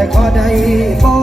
แต่ขอได้บอ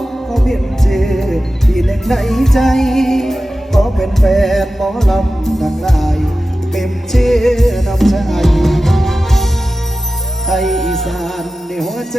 กขอเพียงเจอที่เล็กในใจขอเป็นแฟนหมอลำดังลายเป็นเชื่อนำใจไทยอีสานในหัวใจ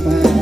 แฟน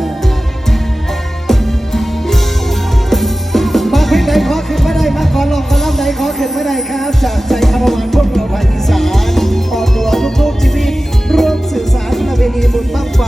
มาเพลงใดขอขึ้นไม่ได้มาขอลองมอรับใดขอขึ้นไม่ได้ครับ จากใจคารวานพวกเราไทยอีสานออตัวทุกๆชีวิตร่วมสื่อสารประเพณีบุญบ้างไฟ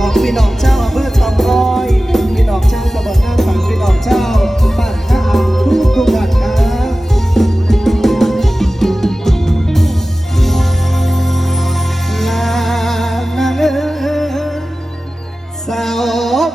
ของพี่น้องเจ้าอำเภอทองร้อยพี่น้องเจ้าตำบลหน้าฝั่งพี่น้องเจ้าบ้านท่าอ่างทุกทุกๆท่านครับลานางเอ๋สาว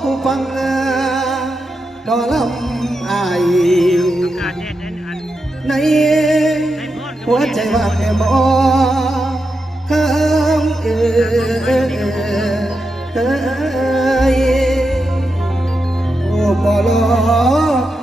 ผู้ฟังดอลำอายในหัวใจว่าแค่บ่ข้ามเอ่ ยโอ้บ่รอ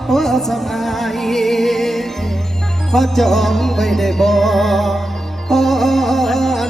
หัวสมายพอจองไว้ได้บ่อ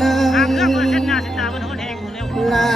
นั้อ่านเรื่องนว่าเส้นหน้าเส้นตามันโหดแหงอยู่แล้วลา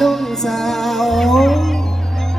นุ่งสาว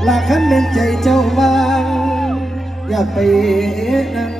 ลาคันเป็นใจเจ้าบางอยากไปนั่ง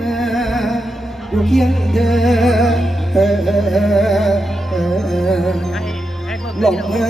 อยู่เคียงเธอ หลงเมื่อ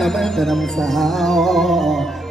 ละเมื่อแต่นำสาว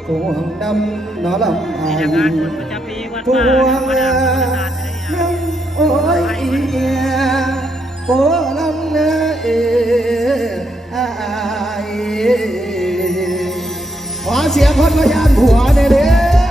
พวงดำนอลำไอในงน้ำโอดพป่าวงธรรมดาน้ำโอ้ยโอ้ลำเนเออายขอเสียงคนพยานผัวเด้อเด้